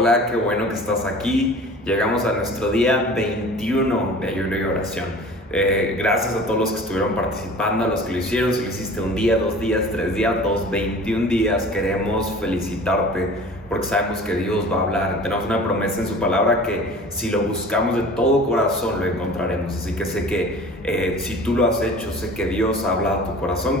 Hola, qué bueno que estás aquí. Llegamos a nuestro día 21 de ayuno y oración. Eh, gracias a todos los que estuvieron participando, a los que lo hicieron. Si lo hiciste un día, dos días, tres días, dos, 21 días, queremos felicitarte porque sabemos que Dios va a hablar. Tenemos una promesa en su palabra que si lo buscamos de todo corazón lo encontraremos. Así que sé que eh, si tú lo has hecho, sé que Dios ha hablado a tu corazón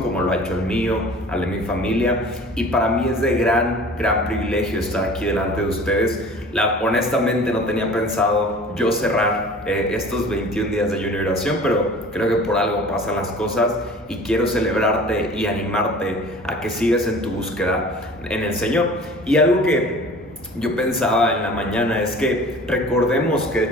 como lo ha hecho el mío, al de mi familia. Y para mí es de gran, gran privilegio estar aquí delante de ustedes. La, honestamente no tenía pensado yo cerrar eh, estos 21 días de ayuno pero creo que por algo pasan las cosas y quiero celebrarte y animarte a que sigas en tu búsqueda en el Señor. Y algo que yo pensaba en la mañana es que recordemos que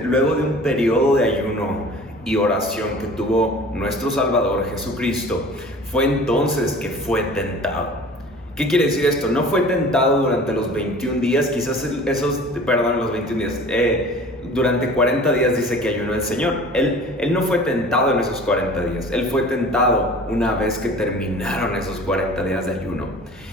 luego de un periodo de ayuno y oración que tuvo nuestro Salvador Jesucristo, fue entonces que fue tentado. ¿Qué quiere decir esto? No fue tentado durante los 21 días, quizás esos, perdón, los 21 días, eh, durante 40 días dice que ayunó el Señor. Él, él no fue tentado en esos 40 días, Él fue tentado una vez que terminaron esos 40 días de ayuno.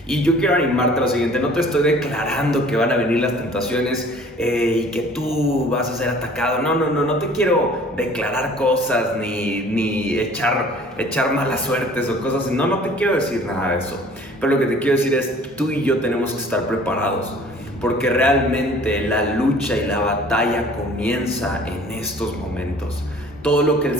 Y yo quiero animarte a lo siguiente, no te estoy declarando que van a venir las tentaciones eh, y que tú vas a ser atacado. No, no, no, no te quiero declarar cosas ni, ni echar, echar malas suertes o cosas. No, no te quiero decir nada de eso. Pero lo que te quiero decir es, tú y yo tenemos que estar preparados, porque realmente la lucha y la batalla comienza en estos momentos. Todo lo que el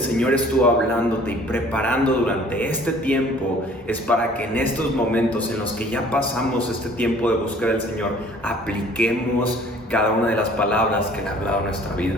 Señor estuvo hablándote y preparando durante este tiempo es para que en estos momentos en los que ya pasamos este tiempo de búsqueda del Señor, apliquemos cada una de las palabras que le ha hablado a nuestra vida.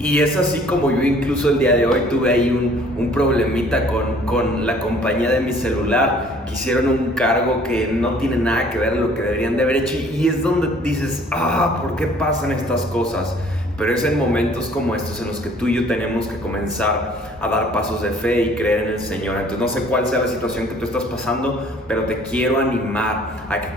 Y es así como yo incluso el día de hoy tuve ahí un, un problemita con, con, la compañía de mi celular. Quisieron un cargo que no tiene nada que ver con lo que deberían de haber hecho. Y es donde dices, ah, ¿por qué pasan estas cosas? Pero es en momentos como estos en los que tú y yo tenemos que comenzar a dar pasos de fe y creer en el Señor. Entonces no sé cuál sea la situación que tú estás pasando, pero te quiero animar a que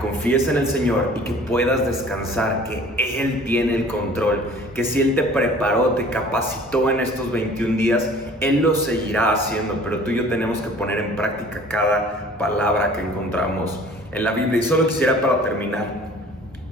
confíes en el Señor y que puedas descansar, que Él tiene el control, que si Él te preparó, te capacitó en estos 21 días, Él lo seguirá haciendo, pero tú y yo tenemos que poner en práctica cada palabra que encontramos en la Biblia. Y solo quisiera para terminar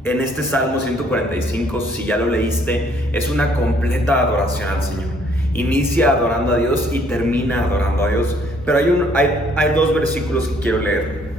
en este Salmo 145, si ya lo leíste, es una completa adoración al Señor. Inicia adorando a Dios y termina adorando a Dios. Pero hay, hay dos versículos que quiero leer.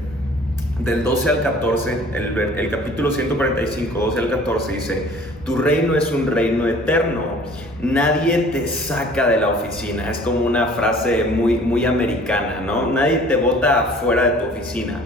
Del 12 al 14, el, el capítulo 145, 12 al 14 dice, tu reino es un reino eterno, nadie te saca de la oficina. Es como una frase muy, muy americana, ¿no? Nadie te bota fuera de tu oficina.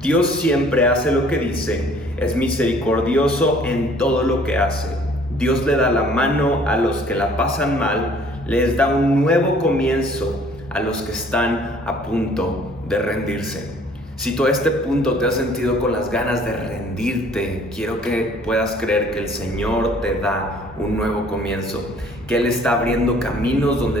Dios siempre hace lo que dice, es misericordioso en todo lo que hace. Dios le da la mano a los que la pasan mal, les da un nuevo comienzo a los que están a punto de rendirse. Si tú a este punto te has sentido con las ganas de rendirte, quiero que puedas creer que el Señor te da un nuevo comienzo, que Él está abriendo caminos donde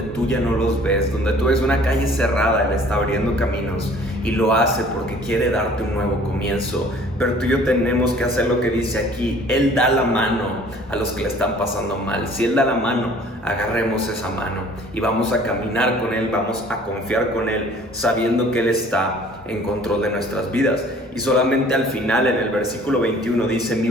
tú ya no los ves, donde tú ves una calle cerrada, Él está abriendo caminos y lo hace porque quiere darte un nuevo comienzo. Pero tú y yo tenemos que hacer lo que dice aquí, Él da la mano a los que le están pasando mal. Si Él da la mano, agarremos esa mano y vamos a caminar con Él, vamos a confiar con Él, sabiendo que Él está en control nuestras vidas. Y solamente al final, en el versículo 21, dice, mi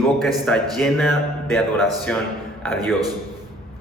boca está llena de adoración a Dios.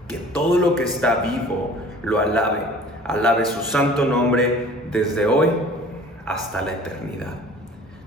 Que todo lo que está vivo lo alabe. Alabe su santo nombre desde hoy hasta la eternidad.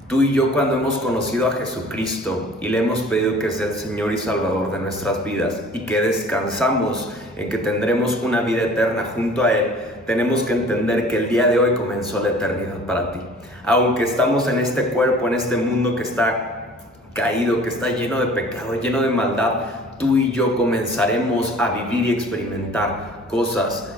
Tú y yo cuando hemos conocido a Jesucristo y le hemos pedido que sea el Señor y Salvador de nuestras vidas y que descansamos en que tendremos una vida eterna junto a Él, tenemos que entender que el día de hoy comenzó la eternidad para ti. Aunque estamos en este cuerpo, en este mundo que está caído, que está lleno de pecado, lleno de maldad, tú y yo comenzaremos a vivir y experimentar cosas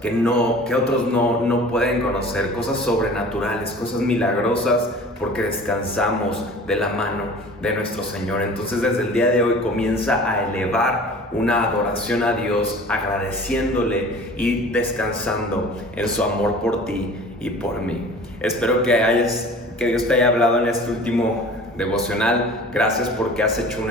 que no que otros no, no pueden conocer, cosas sobrenaturales, cosas milagrosas, porque descansamos de la mano de nuestro Señor. Entonces desde el día de hoy comienza a elevar una adoración a Dios, agradeciéndole y descansando en su amor por ti y por mí. Espero que hayas que Dios te haya hablado en este último devocional. Gracias porque has hecho un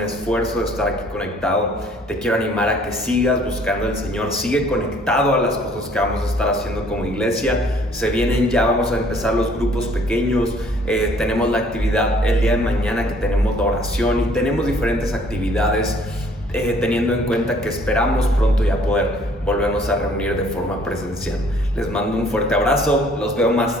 esfuerzo de estar aquí conectado. Te quiero animar a que sigas buscando al Señor. Sigue conectado a las cosas que vamos a estar haciendo como iglesia. Se vienen ya, vamos a empezar los grupos pequeños. Eh, tenemos la actividad el día de mañana que tenemos la oración y tenemos diferentes actividades eh, teniendo en cuenta que esperamos pronto ya poder volvernos a reunir de forma presencial. Les mando un fuerte abrazo, los veo más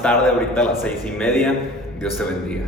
tarde, ahorita a las seis y media. Dios te bendiga.